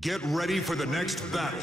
Get ready for the next battle.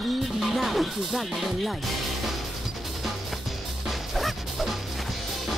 Leave now to run your life.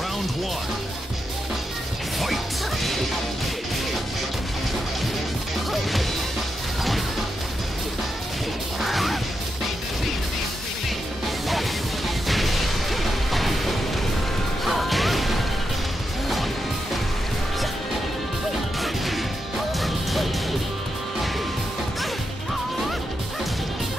Round one. Fight!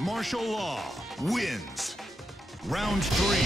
Marshall Law wins. Round three.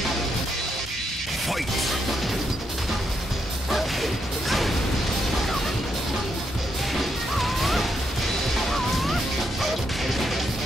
Fight!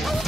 Marshall